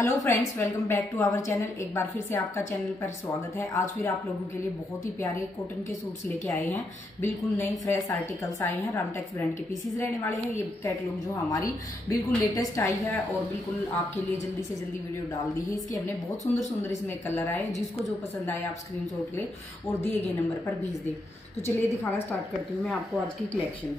Hello friends welcome back to our channel एक बार फिर से आपका चैनल पर स्वागत है। आज फिर आप लोगों के लिए बहुत ही प्यारे कॉटन के सूट्स लेके आए हैं। बिल्कुल नई फ्रेश आर्टिकल्स आए हैं। रामटेक्स ब्रांड के पीसीज रहने वाले हैं। ये कैटलॉग जो हमारी बिल्कुल लेटेस्ट आई है और बिल्कुल आपके लिए जल्दी से जल्दी वीडियो डाल दी है। इसके हमने बहुत सुंदर सुंदर इसमें कलर आए जिसको जो पसंद आए आप स्क्रीन ले और दिए गए नंबर पर भेज दे। तो चलिए दिखाना स्टार्ट करती हूँ मैं आपको आज की कलेक्शन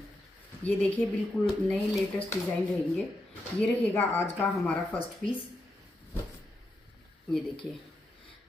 ये देखिए, बिल्कुल नए लेटेस्ट डिज़ाइन रहेंगे। ये रहेगा आज का हमारा फ़र्स्ट पीस ये देखिए।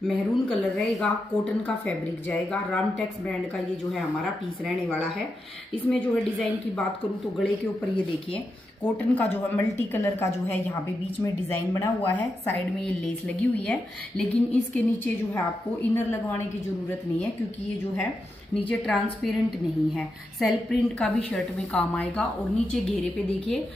मेहरून कलर रहेगा कॉटन का फैब्रिक जाएगा रामटेक्स ब्रांड का ये जो है हमारा पीस रहने वाला है। इसमें जो है डिज़ाइन की बात करूँ तो गले के ऊपर ये देखिए कॉटन का जो है मल्टी कलर का जो है, यहाँ पे बीच में डिज़ाइन बना हुआ है। साइड में ये लेस लगी हुई है। लेकिन इसके नीचे जो है, आपको इनर लगवाने की ज़रूरत नहीं है, क्योंकि ये जो है, नीचे ट्रांसपेरेंट नहीं है। सेल्फ प्रिंट का भी शर्ट में काम आएगा। और नीचे घेरे पे देखिए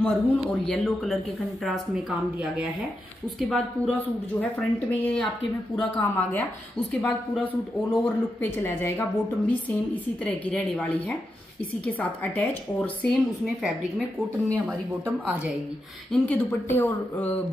मरून और येलो कलर के कंट्रास्ट में काम दिया गया है। उसके बाद पूरा सूट जो है फ्रंट में ये आपके में पूरा काम आ गया। उसके बाद पूरा सूट ऑल ओवर लुक पे चला जाएगा। बॉटम भी सेम इसी तरह की रहने वाली है। इसी के साथ अटैच और सेम उसमें फैब्रिक में कॉटन में हमारी बॉटम आ जाएगी। इनके दुपट्टे और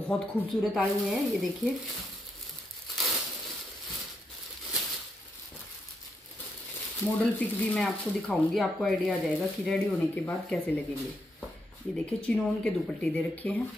बहुत खूबसूरत आए हुए हैं, ये देखिए। मॉडल पिक भी मैं आपको दिखाऊँगी, आपको आइडिया आ जाएगा कि रेडी होने के बाद कैसे लगेंगे। ये देखिए, चिनोन के दुपट्टे दे रखे हैं।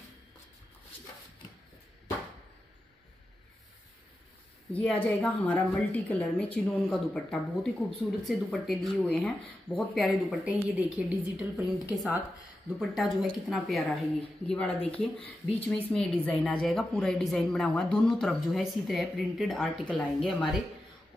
ये आ जाएगा हमारा मल्टी कलर में चिनोन का दुपट्टा। बहुत ही खूबसूरत से दुपट्टे दिए हुए हैं, बहुत प्यारे दुपट्टे हैं। ये देखिए डिजिटल प्रिंट के साथ दुपट्टा जो है कितना प्यारा है ये। ये वाला देखिए, बीच में इसमें ये डिज़ाइन आ जाएगा, पूरा ये डिज़ाइन बना हुआ है। दोनों तरफ़ जो है इसी तरह प्रिंटेड आर्टिकल आएँगे हमारे।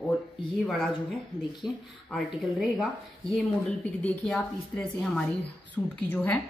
और ये वाला जो है, देखिए आर्टिकल रहेगा। ये मॉडल पिक देखिए आप, इस तरह से हमारी सूट की जो है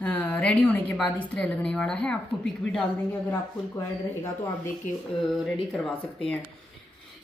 रेडी होने के बाद इस तरह लगने वाला है। आपको पिक भी डाल देंगे। अगर आपको रिक्वायर्ड रहेगा तो आप देख के रेडी करवा सकते हैं।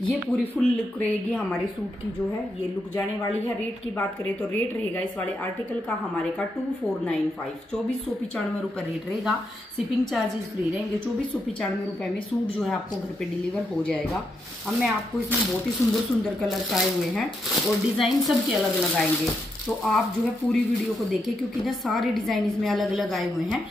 ये पूरी फुल लुक रहेगी हमारे सूट की जो है। ये लुक जाने वाली है। रेट की बात करें तो रेट रहेगा इस वाले आर्टिकल का हमारे का टू फोर नाइन फाइव चौबीस सौ पिचानवे रुपए रेट रहेगा। शिपिंग चार्जेस फ्री रहेंगे। चौबीस सौ पिचानवे रुपए में सूट जो है आपको घर पे डिलीवर हो जाएगा। अब मैं आपको इसमें बहुत ही सुंदर सुंदर कलर आए हुए हैं और डिज़ाइन सबके अलग अलग आएँगे। तो आप जो है पूरी वीडियो को देखिए क्योंकि ना सारे डिज़ाइन इसमें अलग अलग आए हुए हैं।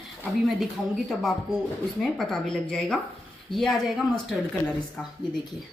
अभी मैं दिखाऊँगी, तब आपको इसमें पता भी लग जाएगा। ये आ जाएगा मस्टर्ड कलर इसका, ये देखिए।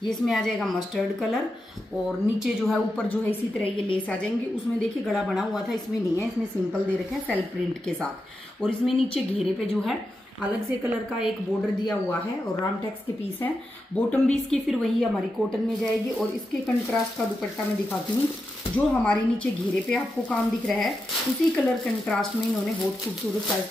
ये इसमें आ जाएगा मस्टर्ड कलर और नीचे जो है, ऊपर जो है, इसी तरह ये लेस आ जाएँगे। उसमें देखिए, गड़ा बना हुआ था, इसमें नहीं है, इसमें सिंपल दे रखे हैं सेल्फ प्रिंट के साथ। और इसमें नीचे घेरे पे जो है अलग से कलर का एक बॉर्डर दिया हुआ है और रामटेक्स के पीस है। बॉटम भी इसकी फिर वही हमारी कॉटन में जाएगी और इसके कंट्रास्ट का दुपट्टा मैं दिखाती हूँ, जो हमारे नीचे घेरे पे आपको काम दिख रहा है। उसी कलर कंट्रास्ट में इन्होंने बहुत खूबसूरत सा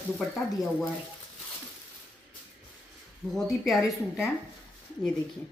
दुपट्टा दिया हुआ है। बहुत ही प्यारे सूट हैं। ये देखिए।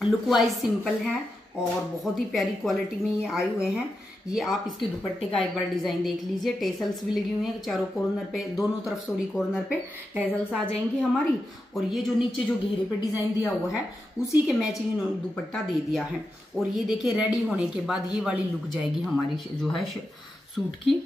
लुक वाइज सिंपल है। और बहुत ही प्यारी क्वालिटी में ये आए हुए हैं। ये आप इसके दुपट्टे का एक बार डिज़ाइन देख लीजिए। टेसल्स भी लगी हुई हैं चारों कॉर्नर पे, दोनों तरफ़ सॉरी कॉर्नर पे टेसल्स आ जाएँगी हमारी। और ये जो नीचे जो घेरे पे डिज़ाइन दिया हुआ है, उसी के मैचिंग इन्होंने दुपट्टा दे दिया है। और ये देखिए रेडी होने के बाद ये वाली लुक जाएगी हमारी जो है सूट की।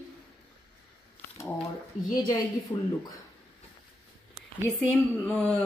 और ये जाएगी फुल लुक ये सेम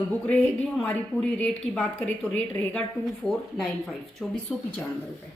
बुक रहेगी, हमारी पूरी रेट की बात करें तो रेट रहेगा टू फोर नाइन फाइव चौबीस सौ पिचानवे रुपए।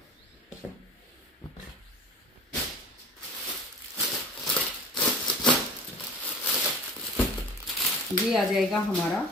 ये आ जाएगा हमारा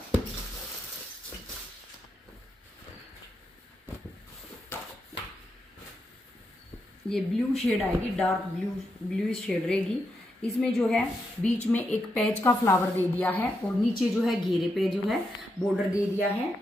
ये ब्लू शेड आएगी डार्क ब्लू ब्लू शेड रहेगी। इसमें जो है, बीच में एक पैच का फ्लावर दे दिया है और नीचे जो है, घेरे पे जो है बॉर्डर दे दिया है।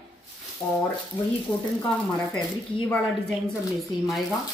और वही कॉटन का हमारा फैब्रिक ये वाला डिज़ाइन सब में सेम आएगा।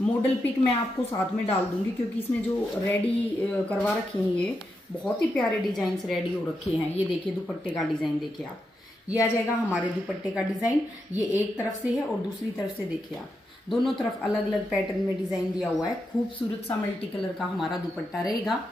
मॉडल पिक मैं आपको साथ में डाल दूँगी क्योंकि इसमें जो रेडी करवा रखे हैं ये, बहुत ही प्यारे डिज़ाइन रेडी हो रखे हैं। ये देखिए दुपट्टे का डिज़ाइन देखिए आप। ये आ जाएगा हमारे दुपट्टे का डिज़ाइन। ये एक तरफ़ से है और दूसरी तरफ़ से देखिए आप। दोनों तरफ़ अलग अलग पैटर्न में डिज़ाइन दिया हुआ है। खूबसूरत सा मल्टी कलर का हमारा दुपट्टा रहेगा।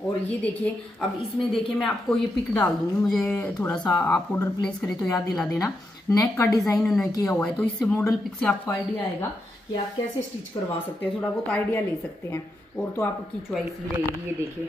और ये देखिए, अब इसमें देखिए, मैं आपको ये पिक डाल दूँगी मुझे थोड़ा सा आप ऑर्डर प्लेस करें तो याद दिला देना। नेक का डिज़ाइन उन्होंने किया हुआ है। तो इससे मॉडल पिक से आपको आइडिया आएगा कि आप कैसे स्टिच करवा सकते हैं। थोड़ा बहुत आइडिया ले सकते हैं। और तो आपकी चॉइस ही रहेगी, ये देखिए।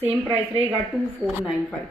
सेम प्राइस रहेगा टू फोर नाइन फाइव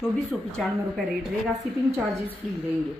चौबीस सौ पचानवे रुपये रेट रहेगा। शिपिंग चार्जेस फ्री रहेंगे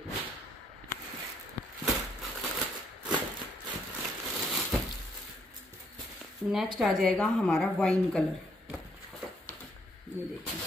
नेक्स्ट आ जाएगा हमारा वाइन कलर ये देखिए।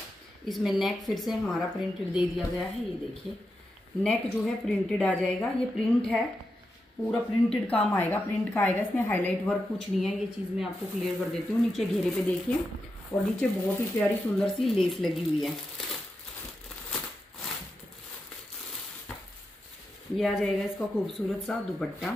इसमें नेक फिर से हमारा प्रिंटेड दे दिया गया है। ये देखिए। नेक जो है प्रिंटेड आ जाएगा। ये प्रिंट है। पूरा प्रिंटेड काम आएगा। प्रिंट का आएगा। इसमें हाईलाइट वर्क कुछ नहीं है। ये चीज़ मैं आपको क्लियर कर देती हूँ। नीचे घेरे पे देखिए। और नीचे बहुत ही प्यारी, सुंदर सी लेस लगी हुई है। ये आ जाएगा इसका खूबसूरत सा दुपट्टा।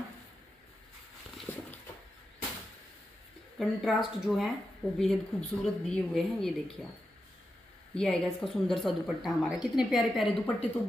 कंट्रास्ट जो है, वो बेहद खूबसूरत दिए हुए हैं, ये देखिए आप। ये आएगा इसका सुंदर सा दुपट्टा हमारा। कितने प्यारे प्यारे दुपट्टे तो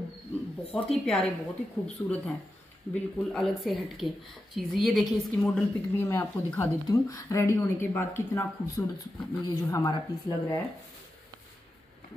बहुत ही प्यारे, बहुत ही खूबसूरत हैं। बिल्कुल अलग से हटके चीज़। ये देखिए, इसकी मॉडल पिक भी मैं आपको दिखा देती हूँ। रेडी होने के बाद कितना खूबसूरत ये जो है हमारा पीस लग रहा है।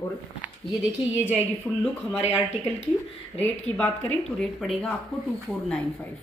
और ये देखिए, ये जाएगी फुल लुक हमारे आर्टिकल की। रेट की बात करें तो रेट पड़ेगा आपको two four nine five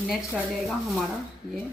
next आ जाएगा हमारा ये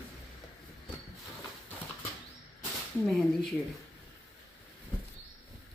मेहंदी शेड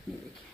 ये देखिए,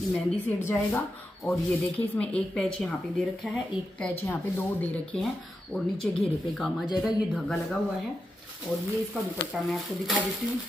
ये मेहंदी सेट जाएगा और ये देखिए, इसमें एक पैच यहाँ पे दे रखा है, एक पैच यहाँ पे दो दे रखे हैं और नीचे घेरे पे काम आ जाएगा। ये धागा लगा हुआ है और ये इसका दुपट्टा मैं आपको दिखा देती हूँ।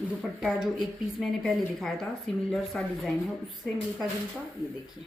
दुपट्टा जो एक पीस मैंने पहले दिखाया था, सिमिलर सा डिज़ाइन है, उससे मिलता जुलता, ये देखिए,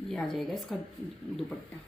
ये आ जाएगा इसका दुपट्टा।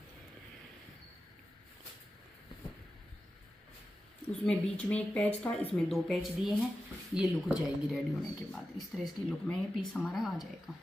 उसमें बीच में एक पैच था, इसमें दो पैच दिए हैं। ये लुक जाएगी रेडी होने के बाद। इस तरह इसकी लुक में ये पीस हमारा आ जाएगा।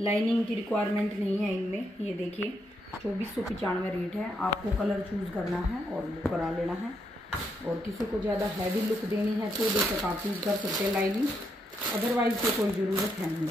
लाइनिंग की रिक्वायरमेंट नहीं है इनमें। ये देखिए, चौबीस सौ पचानवे रेट है। आपको कलर चूज़ करना है और बुक करा लेना है। और किसी को ज़्यादा हैवी लुक देनी है तो बेशक आप यूज़ कर सकते हैं लाइनिंग अदरवाइज़ तो कोई ज़रूरत है नहीं।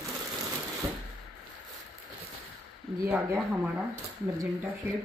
ये आ गया हमारा मर्जेंटा शेड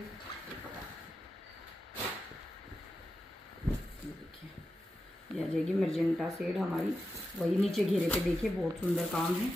ये आ जाएगी मर्जेंटा शेड हमारी। वही नीचे घेरे पे देखिए, बहुत सुंदर काम है।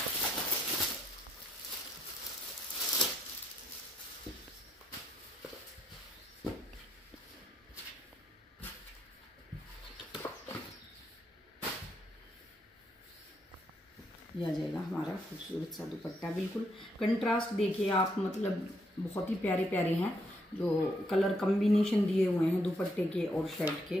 आ जाएगा हमारा खूबसूरत सा दुपट्टा, बिल्कुल। कंट्रास्ट देखिए आप मतलब बहुत ही प्यारे प्यारे हैं, जो कलर कम्बिनेशन दिए हुए हैं दुपट्टे के और शर्ट के।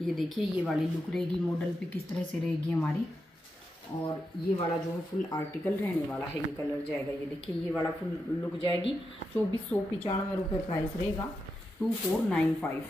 ये देखिए, ये वाली लुक रहेगी मॉडल पे किस तरह से रहेगी हमारी। और ये वाला जो है फुल आर्टिकल रहने वाला है, ये कलर जाएगा। ये देखिए, ये वाला फुल लुक जाएगी। चौबीस सौ पचानवे रुपये प्राइस रहेगा टू फोर नाइन फाइव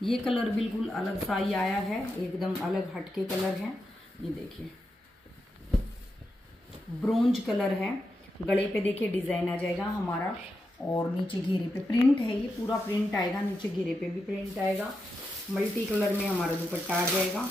ये कलर बिल्कुल अलग सा ही आया है, एकदम अलग हटके कलर है। ये देखिए। ब्रोंज कलर है। गले पे देखिए डिज़ाइन आ जाएगा हमारा और नीचे घेरे पे प्रिंट है ये। पूरा प्रिंट आएगा, नीचे घेरे पे भी प्रिंट आएगा। मल्टी कलर में हमारा दुपट्टा आ जाएगा।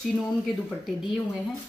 चिनोन के दुपट्टे दिए हुए हैं।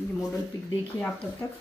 ये मॉडल पिक देखिए आप तब तक।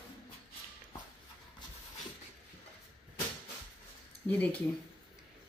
ये देखिए,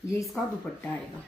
ये इसका दुपट्टा आएगा।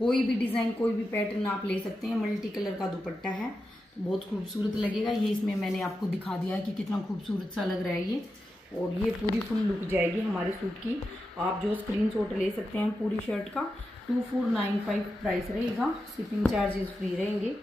कोई भी डिज़ाइन, कोई भी पैटर्न आप ले सकते हैं। मल्टी कलर का दुपट्टा है। तो बहुत खूबसूरत लगेगा। ये इसमें मैंने आपको दिखा दिया है कि कितना खूबसूरत सा लग रहा है ये। और ये पूरी फुल लुक जाएगी हमारे सूट की। आप जो स्क्रीन शॉट ले सकते हैं पूरी शर्ट का। Two four nine five price रहेगा। शिपिंग चार्जेस फ्री रहेंगे।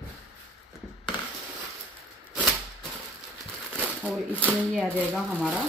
और इसमें ये आ जाएगा हमारा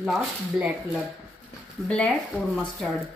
लास्ट ब्लैक कलर ब्लैक और मस्टर्ड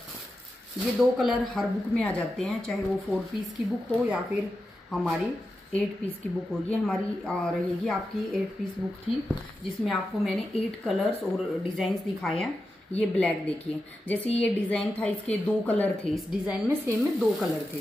ये दो कलर हर बुक में आ जाते हैं, चाहे वो फोर पीस की बुक हो या फिर हमारी एट पीस की बुक हो ये हमारी रहेगी आपकी एट पीस बुक थी, जिसमें आपको मैंने एट कलर्स और डिज़ाइन दिखाए हैं। ये ब्लैक देखिए। जैसे ये डिज़ाइन था, इसके दो कलर थे। इस डिज़ाइन में सेम में दो कलर थे।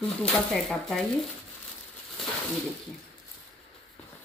टू टू का सेटअप था ये। ये देखिए।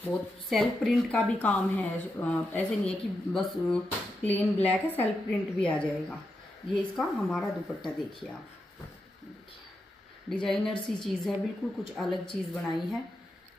बहुत सेल्फ प्रिंट का भी काम है। ऐसे नहीं है कि बस प्लेन ब्लैक है सेल्फ प्रिंट भी आ जाएगा। ये इसका हमारा दुपट्टा देखिए आप। डिज़ाइनर सी चीज़ है, बिल्कुल कुछ अलग चीज़ बनाई है।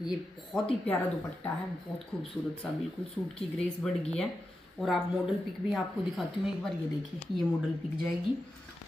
ये बहुत ही प्यारा दुपट्टा है, बहुत खूबसूरत सा, बिल्कुल सूट की ग्रेस बढ़ गई है। और आप मॉडल पिक भी आपको दिखाती हूँ, एक बार ये देखिए, ये मॉडल पिक जाएगी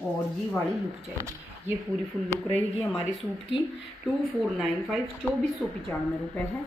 और ये वाली लुक जाएगी। ये पूरी फुल लुक रहेगी हमारे सूट की। टू फोर नाइन फाइव चौबीस सौ पचानवे रुपये है।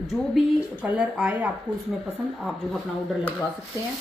जो भी कलर आए आपको इसमें पसंद, आप जो अपना ऑर्डर लगवा सकते हैं।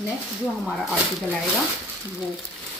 नेक्स्ट जो हमारा आर्टिकल आएगा वो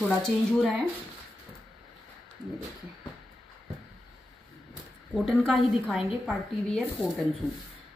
थोड़ा चेंज हो रहा है। ये देखिए। कॉटन का ही दिखाएँगे party wear cotton suit.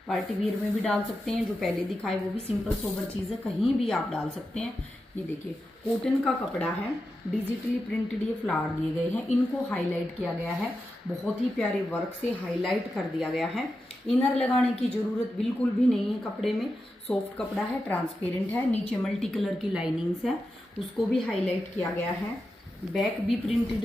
Party wear में भी डाल सकते हैं, जो पहले दिखाए वो भी सिंपल सोबर चीज़ है, कहीं भी आप डाल सकते हैं। ये देखिए कॉटन का कपड़ा है डिजिटली प्रिंटेड ये फ्लावर दिए गए हैं। इनको हाईलाइट किया गया है। बहुत ही प्यारे वर्क से हाईलाइट कर दिया गया है। इनर लगाने की ज़रूरत बिल्कुल भी नहीं है कपड़े में। सॉफ्ट कपड़ा है ट्रांसपेरेंट है, नीचे मल्टी कलर की लाइनिंग्स है। उसको भी हाईलाइट किया गया है। बैक भी प्रिंटेड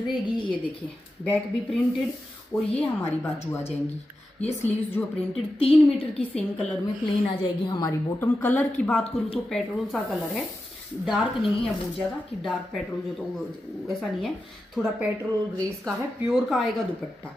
रहेगी, ये देखिए। बैक भी प्रिंटेड और ये हमारी बाजू आ जाएँगी। ये स्लीव्स जो प्रिंटेड तीन मीटर की सेम कलर में प्लेन आ जाएगी हमारी बॉटम कलर की बात करूँ तो पेट्रोल सा कलर है। डार्क नहीं है बहुत ज़्यादा, कि डार्क पेट्रोल जो तो ऐसा नहीं है। थोड़ा पेट्रोल ग्रेस का है, प्योर का आएगा दुपट्टा।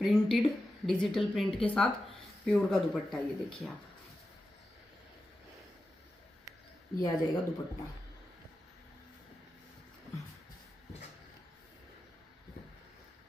प्रिंटेड, डिजिटल प्रिंट के साथ प्योर का दुपट्टा, ये देखिए आप। ये आ जाएगा दुपट्टा।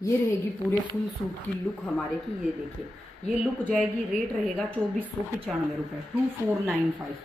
ये रहेगी पूरे फुल सूट की लुक हमारे की, ये देखिए। ये लुक जाएगी, रेट रहेगा चौबीस सौ पचानवे रुपये टू फोर नाइन फाइव।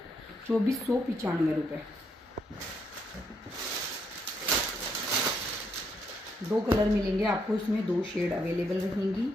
चौबीस सौ पचानवे रुपये दो कलर मिलेंगे आपको, इसमें दो शेड अवेलेबल रहेंगी।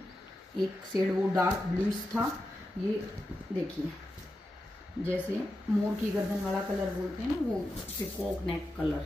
एक शेड वो डार्क ब्लूस था, ये देखिए। जैसे मोर की गर्दन वाला कलर बोलते हैं ना, वो peacock neck colour.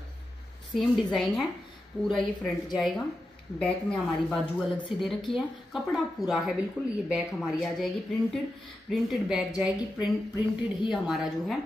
Same design है, पूरा ये फ्रंट जाएगा। बैक में हमारी बाजू अलग से दे रखी है। कपड़ा पूरा है बिल्कुल, ये बैक हमारी आ जाएगी। प्रिंटेड प्रिंटेड बैक जाएगी। प्रिंट प्रिंटेड ही हमारा जो है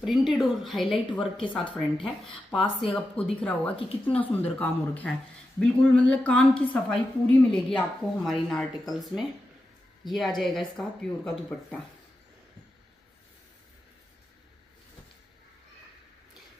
प्रिंटेड और हाईलाइट वर्क के साथ फ्रंट है। पास से आपको दिख रहा होगा कि कितना सुंदर काम हो है। बिल्कुल मतलब कान की सफ़ाई पूरी मिलेगी आपको हमारी इन आर्टिकल्स में। ये आ जाएगा इसका प्योर का दुपट्टा।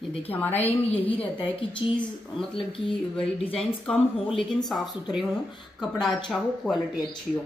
ये देखिए, हमारा एम यही रहता है कि चीज़ मतलब कि वही डिज़ाइन कम हो, लेकिन साफ़ सुथरे हो, कपड़ा अच्छा हो क्वालिटी अच्छी हो।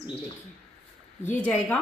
ये देखिए, ये जाएगा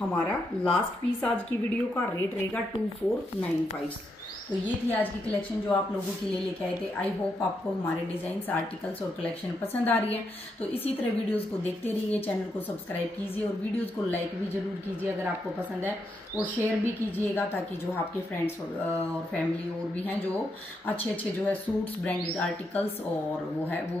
हमारा लास्ट पीस आज की वीडियो का रेट रहेगा टू फोर नाइन फाइव तो ये थी आज की कलेक्शन जो आप लोगों के लिए लेके आए थे। आई होप आपको हमारे डिज़ाइन आर्टिकल्स और कलेक्शन पसंद आ रही है। तो इसी तरह वीडियोस को देखते रहिए चैनल को सब्सक्राइब कीजिए और वीडियोस को लाइक भी ज़रूर कीजिए अगर आपको पसंद है। और शेयर भी कीजिएगा ताकि जो आपके फ्रेंड्स और फैमिली और भी हैं जो अच्छे अच्छे जो है सूट्स ब्रांडेड आर्टिकल्स और वो है, वो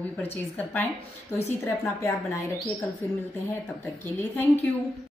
भी परचेज कर पाए। तो इसी तरह अपना प्यार बनाए रखिए। कल फिर मिलते हैं। तब तक के लिए थैंक यू